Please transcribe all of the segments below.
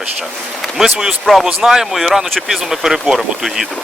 Хреща. Ми свою справу знаємо і рано чи пізно ми переборемо ту гідру.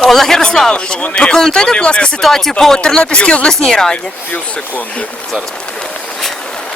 Олег Ярославович, що вони- прокоментуйте, вони будь ласка, внесли ситуацію по постанову. Тернопільській Пів обласній секунди, раді. Пів секунди. Зараз.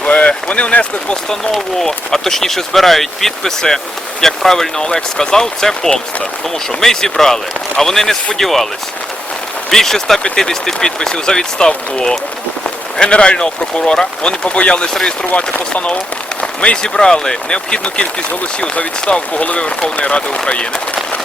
Е, Вони внесли постанову, а точніше збирають підписи. Як правильно Олег сказав, це помста. Тому що ми зібрали, а вони не сподівались. Більше 150 підписів за відставку генерального прокурора. Вони побоялись реєструвати постанову. Ми зібрали необхідну кількість голосів за відставку голови Верховної Ради України.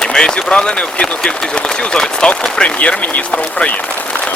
І ми зібрали необхідну кількість голосів за відставку прем'єр-міністра України.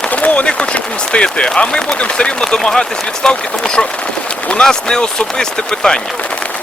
Тому вони хочуть мстити, а ми будемо все рівно домагатись відставки, тому що у нас не особисте питання.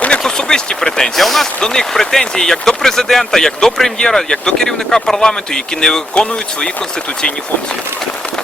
У них особисті претензії, а у нас до них претензії як до президента, як до прем'єра, як до керівника парламенту, які не виконують свої конституційні функції.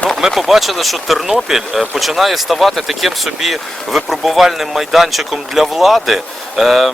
Ну, ми побачили, що Тернопіль е, починає ставати таким собі випробувальним майданчиком для влади е, е,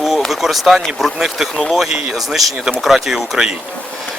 у використанні брудних технологій знищення демократії в Україні.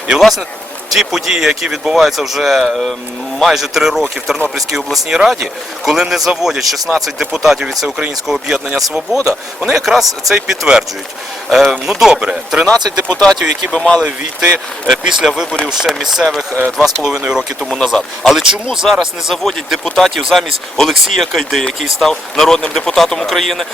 І власне. Ті події, які відбуваються вже е, майже три роки в Тернопільській обласній раді, коли не заводять 16 депутатів від Всеукраїнського об'єднання Свобода, вони якраз це й підтверджують. Е, Ну добре, 13 депутатів, які би мали війти е, після виборів ще місцевих е, два з половиною роки тому назад. Але чому зараз не заводять депутатів замість Олексія Кайди, який став народним депутатом України,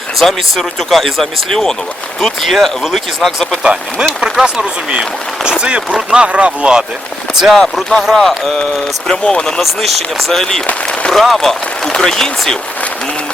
замість Сиротюка і замість Леонова? Тут є великий знак запитання. Ми прекрасно розуміємо, що це є брудна гра влади. Ця брудна гра е, спрямована на знищення взагалі права українців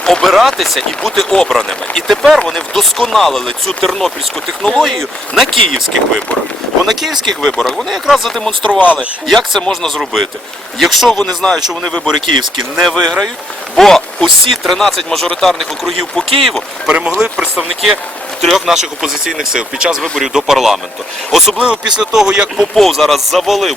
обиратися і бути обраними. І тепер вони вдосконалили цю тернопільську технологію на київських виборах. Бо на київських виборах вони якраз задемонстрували, як це можна зробити. Якщо вони знають, що вони вибори київські не виграють, бо усі 13 мажоритарних округів по Києву перемогли представники трьох наших опозиційних сил під час виборів до парламенту. Особливо після того, як Попов зараз завалив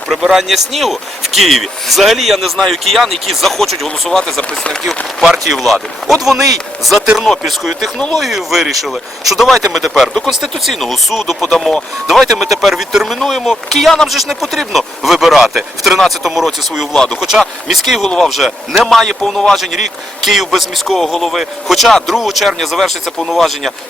прибирання снігу в Києві, взагалі я не знаю киян, які захочуть голосувати за представників партії влади. От вони й за тернопільською технологією вирішили, що давайте ми тепер до Конституційного суду подамо, давайте ми тепер відтермінуємо. Киянам же ж не потрібно вибирати в 13-му році свою владу. Хоча міський голова вже не має повноважень, рік Київ без міського голови. Хоча 2 червня завершиться повноваження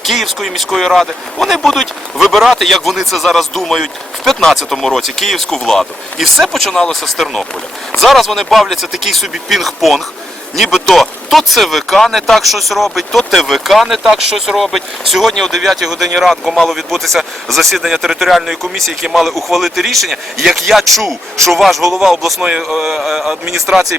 Київської міської ради. Вони будуть вибирати, як вони це зараз думають, в 15-му році київську владу. І все починалося з Тернополя. Зараз вони бавляться такий собі пінг-понг. Нібито то ЦВК не так щось робить, то ТВК не так щось робить. Сьогодні о 9 годині ранку мало відбутися засідання територіальної комісії, які мали ухвалити рішення. Як я чув, що ваш голова обласної е, е, адміністрації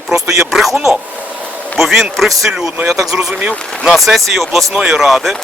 просто є брехуном, бо він привселюдно, я так зрозумів, на сесії обласної ради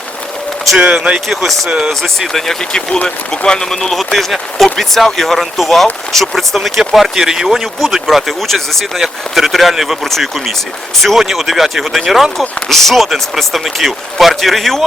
чи на якихось е, засіданнях, які були буквально минулого тижня, обіцяв і гарантував, що представники партії регіонів будуть брати участь в засіданнях територіальної виборчої комісії. Сьогодні о 9 годині ранку жоден з представників партії регіонів